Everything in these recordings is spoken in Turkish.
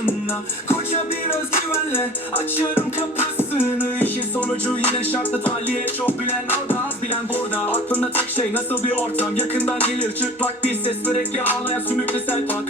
kafasına Koca bir özgüvenle açarım kapısını. İşin sonucu yine şartlı tahliye. Çok bilen orada az bilen burada. Aklında tek şey nasıl bir ortam? Yakından gelir çıplak bir ses. Sürekli ağlayan sümüklü selpak.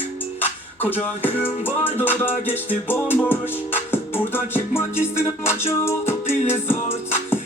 Koca gün vardı o da geçti bomboş. Buradan çıkmak istedim maça oldu pili zor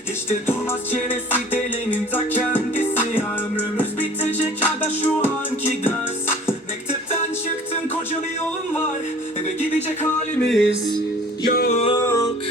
Hiç durmaz çenesi delinin ta gidecek halimiz yok.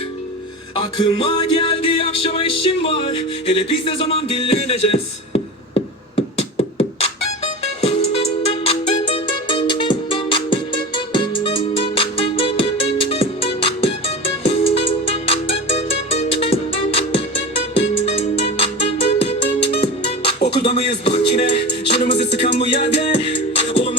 Aklıma geldi akşama işim var. Hele biz ne zaman dinleneceğiz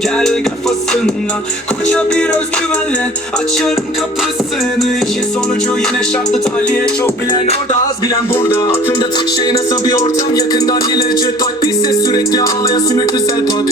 Gel kafasına. Koca bir özgüvenle Açarım kapısını. İşin sonucu yine şartlı tahliye Çok bilen orada az bilen burada. Aklımda tek şey nasıl bir ortam? Yakından gelir cırtlak bir ses Sürekli ağlayan sümüklü selpak.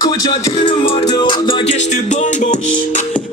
Koca düğünüm vardı o geçti bomboş.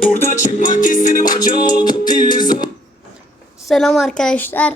Burada çıkmak istedim hoca oldu dili Selam arkadaşlar.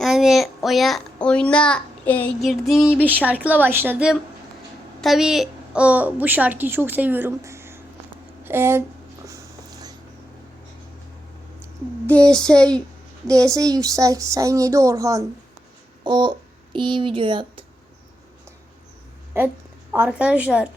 Yani oya, oyuna e, girdiğim gibi şarkıyla başladım. Tabi o bu şarkıyı çok seviyorum. E, DS DS 187 Orhan. O iyi video yaptı. Evet arkadaşlar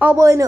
abone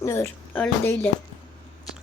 Dur öyle değil de.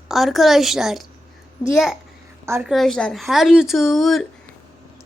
Arkadaşlar diye arkadaşlar her YouTuber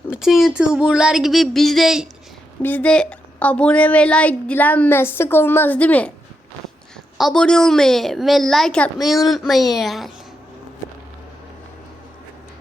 bütün YouTuber'lar gibi bizde bizde abone ve like dilenmezsek olmaz değil mi? Abone olmayı ve like atmayı unutmayın.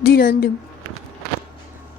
Dilendim.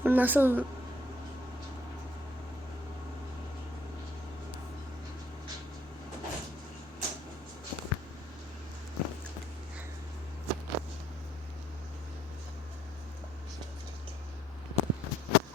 Bu nasıl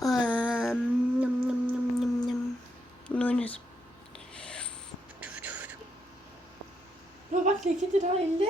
Am, Bunu oynarız. Ya bak lekedir ha elde.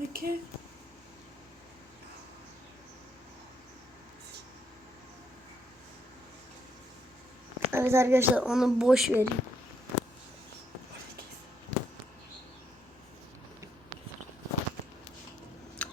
Leke. Evet arkadaşlar onu boş verin.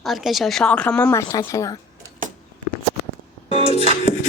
Arkadaşlar şarkıma başlasana.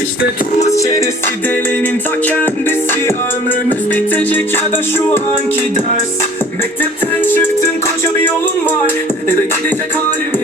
İşte durmaz çenesi delinin ta kendisi. Ömrümüz bitecek ya da şu anki ders. Mektepten çıktın koca bir yolun var. Eve gidecek halimiz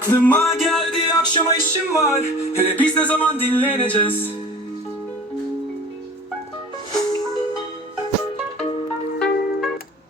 Aklıma geldi akşama işim var. Hele biz ne zaman dinleneceğiz?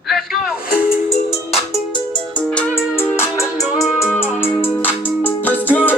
Let's go! Let's go!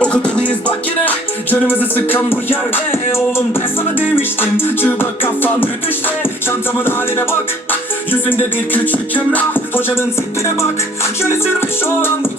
Okuldayız bak yine. Canımızı sıkan bu yerde. Oğlum ben sana demiştim. Çığbak kafan düşle Çantamın haline bak. Yüzünde bir küçük emrah. Hocanın tipine bak. Şöyle sürmüş olan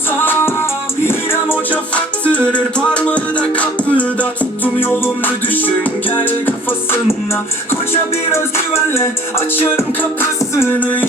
İrem hoca faktırır Parmağı da kapıda. Tuttum yolunu düşün Gel kafasına. Koca bir özgüvenle Açarım kapısını.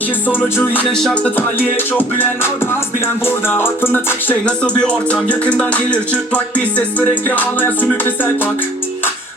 İşin sonucu yine şartlı tahliye Çok bilen orada az bilen burada. Aklında tek şey nasıl bir ortam? Yakından gelir çıplak bir ses Sürekli ağlayan sümüklü selpak.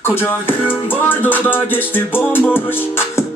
Koca gün vardı o da geçti bomboş.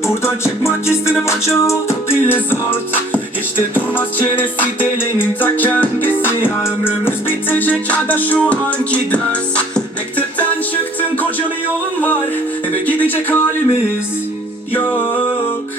Buradan çıkmak istedim hoca oldu pili zor işte durmaz çenesi delinin ta kendisi. Ya Ömrümüz bitecek ya da şu anki ders. Mektepten çıktın koca bir yolun var. Eve gidecek halimiz yok.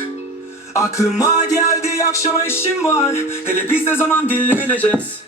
Aklıma geldi akşama işim var. Hele biz ne zaman dinleneceğiz?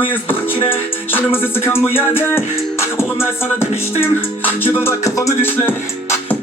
Bak yine Canımızı sıkan bu yerde. Oğlum ben sana demiştim Cıvıldak kafamı düşle.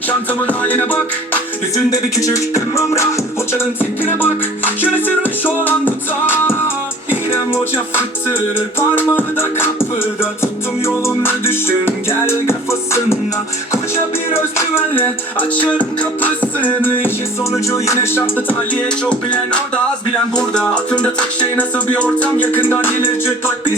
Çantamın haline bak Yüzünde bir küçük kırmamra. Hocanın tipine bak Şöyle sürmüş olan dudağı İrem hoca fıttırır Parmağı da kapıda. Tuttum yolunu düşün Gel kafasına. Koca bir özgüvenle Açarım kapısını sonucu yine şartlı tahliye. Çok bilen orada az bilen burada. Aklımda tek şey nasıl bir ortam? Yakından gelir cırtlak Bir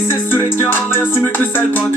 ses sürekli ağlayan sümüklü selpak.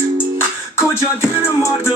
Koca günüm vardı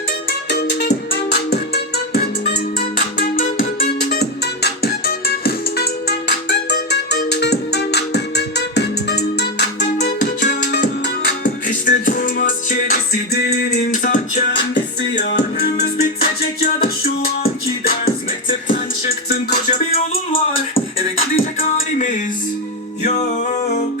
De durmaz kendisi dilinin ta kendisi ya Ömrümüz bitecek ya da şu anki ders. Mektepten çıktın koca bir yolun var. Eve gidecek halimiz yok.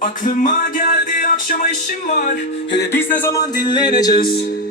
Aklıma geldi akşama işim var. Hele biz ne zaman dinleneceğiz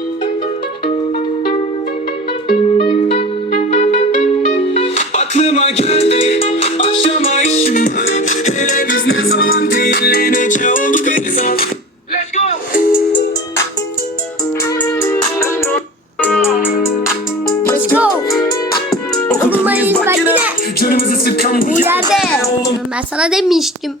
Ben sana demiştim.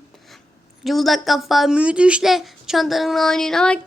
Cıvıldak kafa müdüşle çantanın haline bak.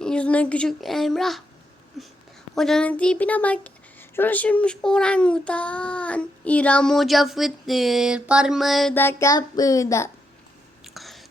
Yüzüne küçük Emrah. Hocanın tipine bak. Şurada sürmüş orangutan. İrem hoca fıttır. Parmağı da kapıda.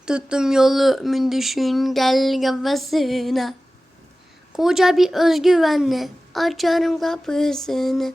Tuttum yolu düşün gel kafasına. Koca bir özgüvenle açarım kapısını.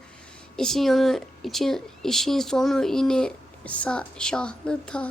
İşin yolu için işin sonu yine sa, şahlı ta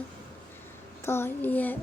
tahliye.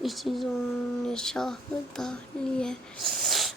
İşin sonu yine şahlı tahliye.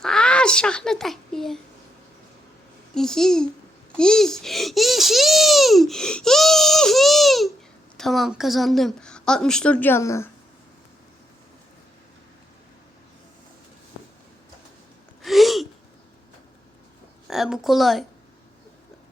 Aa şahlı tahliye. İhi. İhi. İhi. İhi. Tamam kazandım. 64 canlı. E, bu kolay.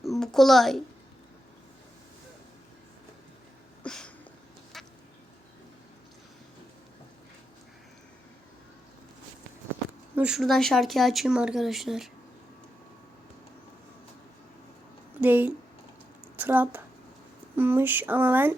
Bu kolay. Dur şuradan şarkıyı açayım arkadaşlar. Değil. Trapmış ama ben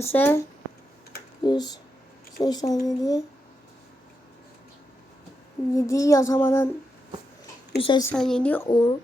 DS 187 7 yazamadan 187 o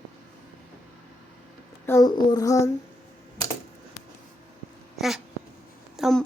Orhan. Heh. Tam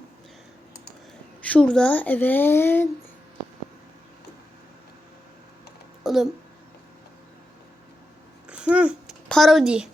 şurada evet. Oğlum. Hı, parodi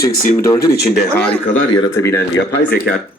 Bittrex 24'ün içinde harikalar yaratabilen yapay zeka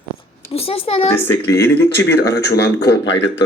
bu ses ne lan? destekli yenilikçi bir araç olan Copilot'ta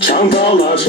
Çantalar,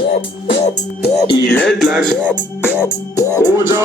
iletler,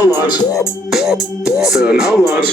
sığınanlar, sığınanlar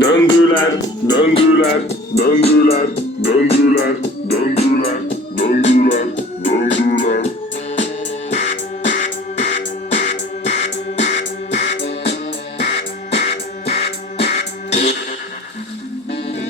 döndüler, döndüler, döndüler, döndüler, döndüler, döndüler, döndüler.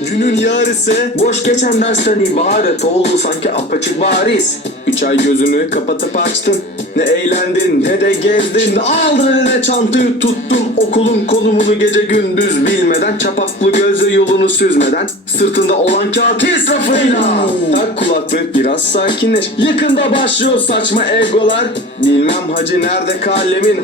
Günün yarısı boş geçen dersten ibaret oldu sanki apaçık bariz. Üç ay gözünü kapatıp açtın. Ne eğlendin ne de gezdin. Aldın eline çantayı tuttun. Okulun konumunu gece gündüz bilmeden. Çapaklı gözle yolunu süzmeden. Sırtında olan kağıt israfıyla. Tak kulaklık biraz sakinleş. Yakında başlıyor saçma egolar. Bilmem hacı nerede kalemin.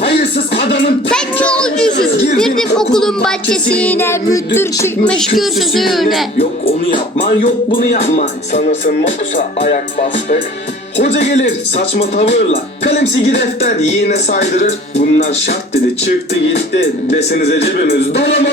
Hayırsız adamın Tek yolcusuz girdim okulun bahçesine müdür çıkmış kürsüsüne. Yok onu yapma yok bunu yapma Sanırsın mapusa ayak bastık Hoca gelir saçma tavırla. Kalem silgi defter yine saydırır. Bunlar şart dedi çıktı gitti. Desenize cebimiz dolu mu?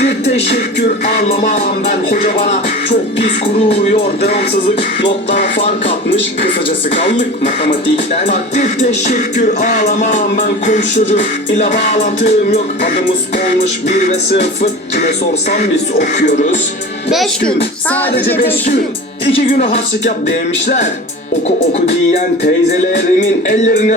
Bir teşekkür anlamam ben. Hoca bana Çok pis kuruyor. Devamsızlık Notlara fark atmış. Kısacası kaldık matematikten Takdir teşekkür ağlamam ben komşucu. İle bağlantım yok. Adımız olmuş bir ve sıfır. Kime sorsam biz okuyoruz. Beş gün, sadece beş gün. İki güne harçlık yap demişler Oku oku diyen teyzelerimin ellerini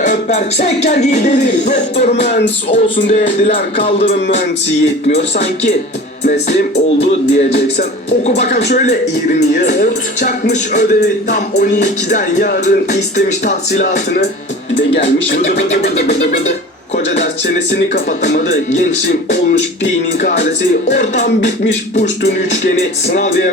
öper. Çeker gidelim. Doktor mühendis olsun dediler Kaldırım mühendisi yetmiyor sanki. Mesleğim oldu diyeceksen. Oku bakalım şöyle. 20 yıl Çakmış ödevi tam 12'den Yarın istemiş tahsilatını. Bir de gelmiş. Bıdı bıdı bıdı bıdı bıdı Koca ders çenesini kapatamadı. Gençliğim olmuş pinin karesi. Ortam bitmiş puştun üçgeni. Sınav diye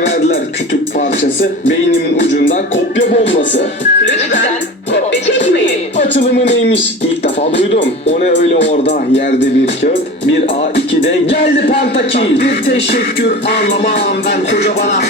verdiler kütük parçası. Beynimin ucunda kopya bombası. Lütfen kopya çekmeyin. Açılımı neymiş? İlk defa duydum. O ne öyle orada? Yerde bir kağıt Bir A2'de geldi pentaki Bir teşekkür anlamam ben hoca bana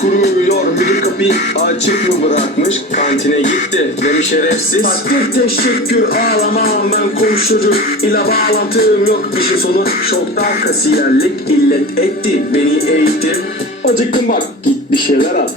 Kuruyor. Müdür kapıyı açık mı bırakmış? Kantine gitti demiş şerefsiz. Bir teşekkür ağlamam ben komşucu. İle bağlantım yok İşin sonu. Şoktan kasiyerlik illet etti beni eğitim Acıktım bak git bir şeyler al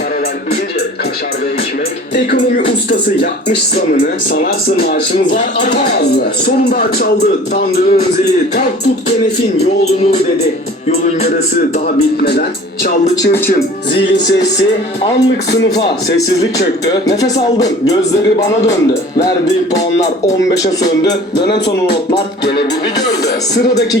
Paralar iyice kaşar ve ekmek Ekonomi ustası yapmış zamını Sanarsın maaşımız var ata azlı Sonunda çaldı Tanrı'nın zili Kalk tut kenefin yolunu dedi. Yolun yarısı daha bitmeden Çaldı çın çın. Zilin sesi Anlık sınıfa sessizlik çöktü. Nefes aldım gözleri bana döndü. Verdiği puanlar 15'e söndü. Dönem sonu notlar gene bizi gördü Sıradaki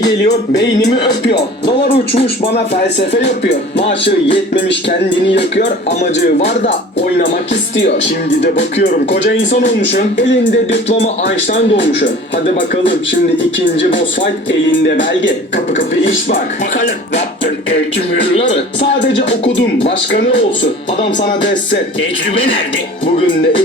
geliyor beynimi öpüyor. Dolar uçmuş bana felsefe yapıyor. Maaşı yetmemiş kendini yakıyor Amacı var da oynamak istiyor. Şimdi de bakıyorum. Koca insan olmuşum. Elinde diploma Einstein doğmuşum. Hadi bakalım. Şimdi ikinci boss fight Elinde belge. Kapı kapı iş bak. Bakalım. Yaptın. Eğitim ürünleri Sadece okudum. Başka ne olsun? Adam sana desse tecrübe nerede? Bugün de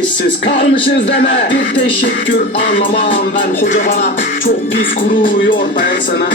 işsiz kalmışız deme. Bir teşekkür anlamam. Ben hoca bana Çok pis kuruyor ben sana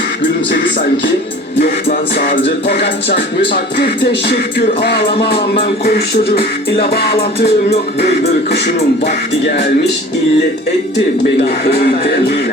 sanki. Yok lan sadece tokat çakmış. Takdir teşekkür ağlamam ben komşucu ile bağlantım yok Dırdır kuşunun vakti gelmiş. İllet etti beni. Eğitim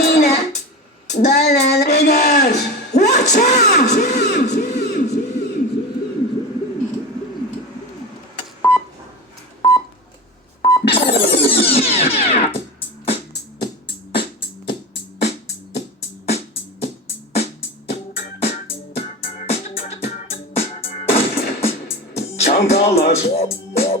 Çantalar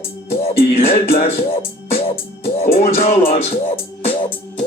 İletler Hocalar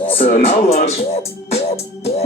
Sınavlar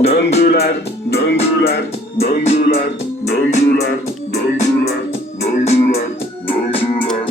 Döndüler Döndüler, döndüler, döndüler, döndüler, döndüler, döndüler.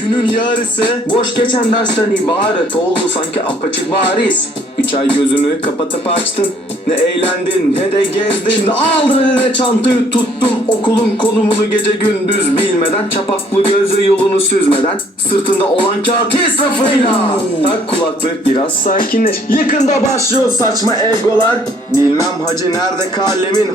Günün yarısı boş geçen dersten ibaret oldu sanki apaçık bariz. Üç ay gözünü kapatıp açtın. Ne eğlendin ne de gezdin. Şimdi aldın eline çantayı tuttun. Okulun konumunu gece gündüz bilmeden. Çapaklı gözle yolunu süzmeden. Sırtında olan kağıt israfıyla. Tak kulaklık biraz sakinleş. Yakında başlıyor saçma egolar. Bilmem hacı nerede kalemin.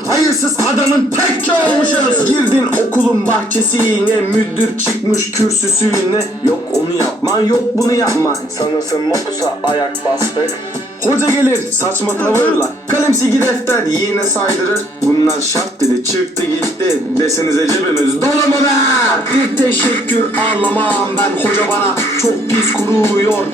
Hayırsız adamın tek olmuşuz. Girdin okulun bahçesine. Müdür çıkmış kürsüsüne. Yok onu yapma yok bunu yapma. Sanırsın mapusa ayak bastık. Hoca gelir saçma tavırla. Kalem silgi defter yine saydırır. Bunlar şart dedi çıktı gitti. Desenize cebimiz dolu mu be! Bir teşekkür anlamam ben hoca bana. Çok pis kuruyor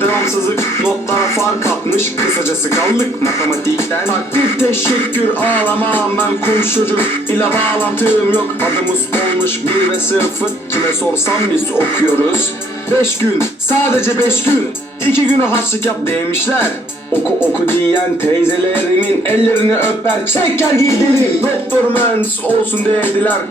devamsızlık. Notlara fark atmış kısacası kaldık matematikten. Takdir teşekkür ağlamam ben komşucu ile bağlantım yok. Adımız olmuş 1 ve 0 Kime sorsam biz okuyoruz 5 gün sadece 5 gün. 2 günü harçlık yap demişler. Oku oku diyen teyzelerimin ellerini öper. Çeker gidelim Doktor mühendis olsun dediler.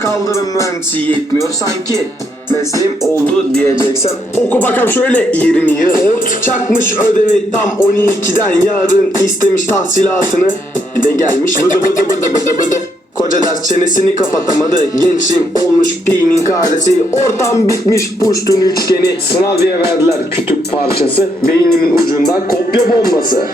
Kaldırım mühendisi yetmiyor sanki. Mesleğim oldu diyeceksen. Oku bakalım şöyle. 20 yıl Ort çakmış ödevi. Tam 12'den Yarın istemiş tahsilatını. Bir de gelmiş bıdı bıdı bıdı bıdı bıdı Koca ders çenesini kapatamadı Gençliğim olmuş pinin karesi Ortam bitmiş puştun üçgeni Sınav diye verdiler kütük parçası Beynimin ucunda kopya bombası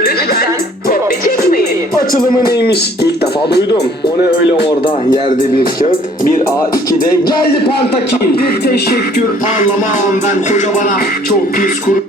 Lütfen kopya çekmeyin. Açılımı neymiş ilk defa duydum O ne öyle orada yerde bir kağıt Bir A2'de geldi Pantakin Bir teşekkür anlamam ben hoca bana Çok pis kuru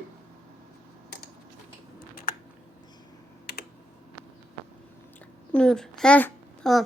Dur. Heh. Tamam.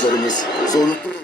Yıldızlarımız zorluklu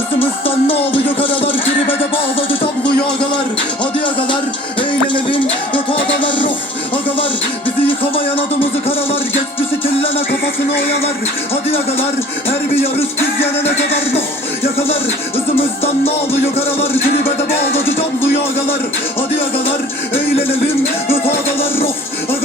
Hızımızdan ne oluyor? Karalar Tribede bağladı tabloyu agalar. Hadi agalar eğlenelim. Yok adalar of agalar. Bizi yıkamayan adımızı karalar. Geçmişi kirlene kafasını oyalar. Hadi agalar her bir yarış biz yenene kadar. No Yakalar. Hızımızdan ne oluyor? Karalar Tribede bağladı tabloyu agalar. Hadi agalar eğlenelim. Yok adalar of agalar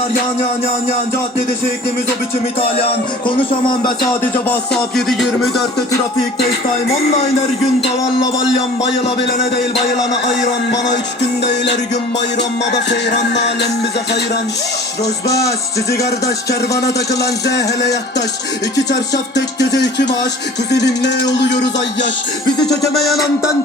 Babalar yan yan yan yan Caddede şeklimiz o biçim İtalyan. Konuşamam ben sadece WhatsApp 7-24'te trafik FaceTime. Online her gün tavanla balyan Bayılabilene değil bayılana ayıran Bana üç gün değil her gün bayram Baba seyran alem bize hayran. Şşş, Rozbaş cici kardeş kervana takılan Z hele yaklaş. İki çarşaf tek gece iki maaş. Kuzenimle oluyoruz ay yaş Bizi çekemeyen anten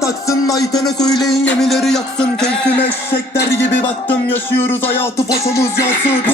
taksın Ayten'e söyleyin gemileri yaksın. Keyfime eşekler gibi baktım Yaşıyoruz hayatı fotomuz yansın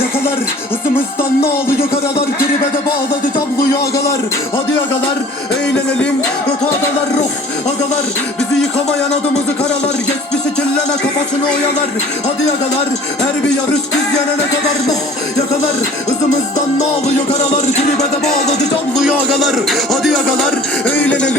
Yakalar hızımızdan ne oluyor karalar Tribede bağladı tabloyu agalar. Hadi agalar eğlenelim. Rota adalar of agalar. Bizi yıkamayan adımızı karalar. Geçmişi kirlene kafasını oyalar. Hadi agalar her bir yarış biz yenene kadar. No Yakalar hızımızdan ne oluyor karalar Tribede bağladı tabloyu agalar. Hadi agalar eğlenelim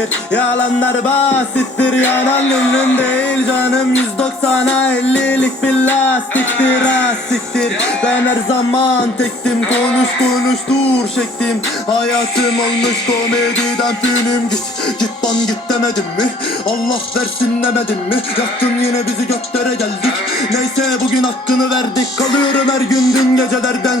yalanlar basittir Yanan gönlüm değil canım. 190'a 50'lik bir lastiktir Ah siktir ben her zaman tektim Konuş konuş dur çektim Hayatım olmuş komediden film Git git lan git demedim mi? Allah versin demedim mi? Yaktın yine bizi göklere geldik. Neyse bugün hakkını verdik. Kalıyorum her gün. Dün gecelerden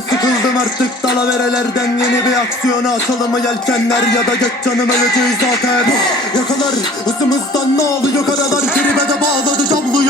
Sıkıldım artık. Dalaverelerden Yeni bir aksiyona açalım mı yelkenler Ya da geç canım öleceğiz zaten. Yakalar hızımızdan ne oluyor karalar Tribede bağladı. Tabloyu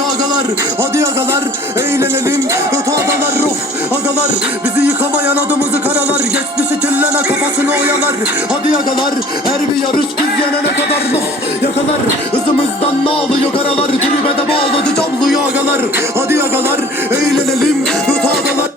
agalar Hadi agalar eğlenelim. Rota adalar of agalar. Bizi yıkamayan adımızı karalar. Geçmişi kirlene kafasını oyalar. Hadi agalar her bir yarış biz yenene kadar. No Yakalar hızımızdan ne oluyor karalar? Tribede bağladı tabloyu agalar. Hadi agalar eğlenelim. Rota adalar.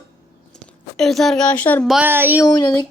Evet arkadaşlar bayağı iyi oynadık.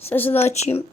Sesi de açayım.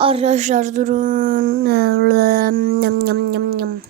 Arkadaşlar durun. Yam yam yam.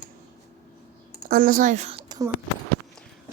Ana sayfa tamam.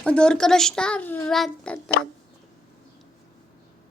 Hadi arkadaşlar.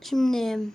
Şimdi.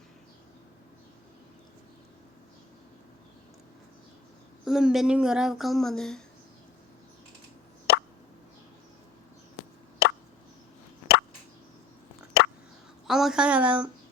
Oğlum benim görev kalmadı. Ama kanka ben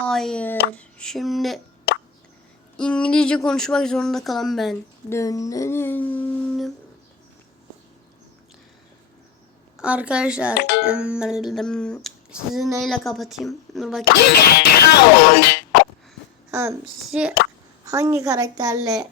Hayır. Şimdi İngilizce konuşmak zorunda kalan ben. Dön dön dön. Arkadaşlar sizi neyle kapatayım? Dur bakayım. Tamam, sizi hangi karakterle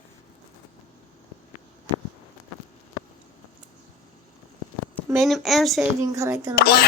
benim en sevdiğim karakter olan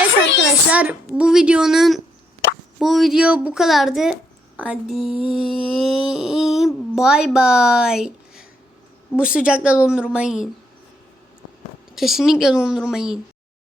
Evet arkadaşlar bu videonun bu video bu kadardı. Hadi bay bay. Bu sıcakta dondurmayın. Kesinlikle dondurmayın.